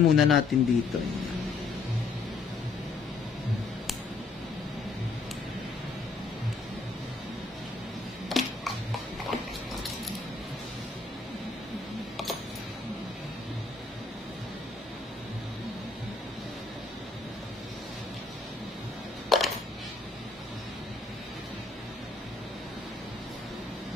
muna natin dito.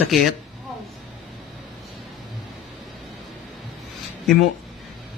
Sakit? Imo,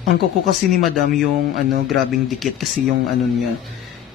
ang kuko kasi ni madam yung ano, grabing dikit kasi yung ano niya,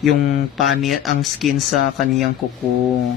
yung panit, ang skin sa kaniyang kuko.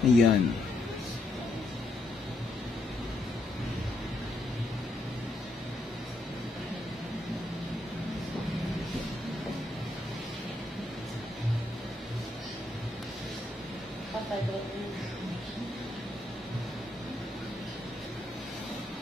Ayan.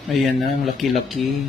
Ayan na, ang laki-laki.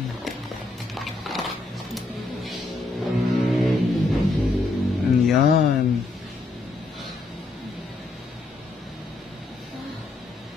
Ayan.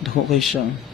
Dako kay siya.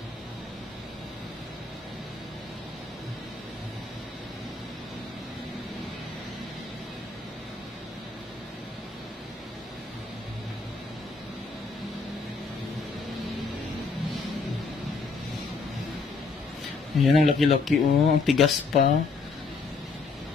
Ayan, ang laki-laki, oh. Ang tigas pa.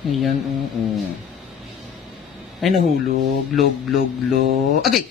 Ayan, oo. Oh, Ay, nahulog. Log, log, log. Okay!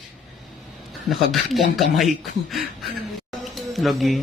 Nakagat ang kamay ko. Lagi.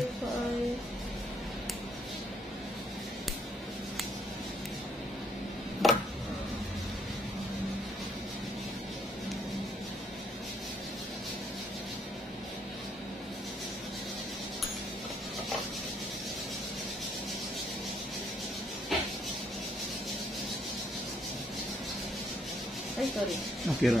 Ay, sorry. Okay ra.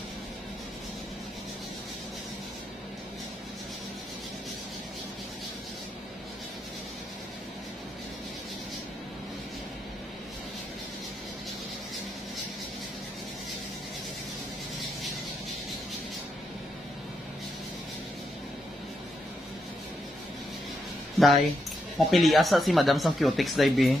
Dai, mapili asa si Madam sang cutex dai be.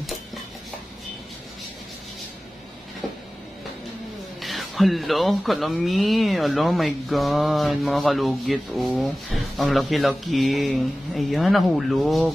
Hello, kalami. Hello, my God. Mga kalugit, oh. Ang laki-laki. Ayan, nahulog.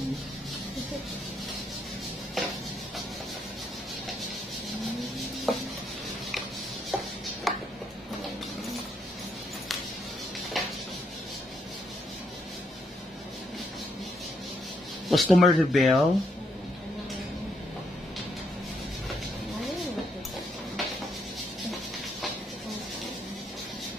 Customer rebel.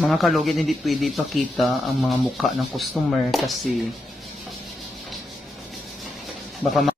Mga kalugit hindi pwede ipakita ang mga mukha ng customer kasi baka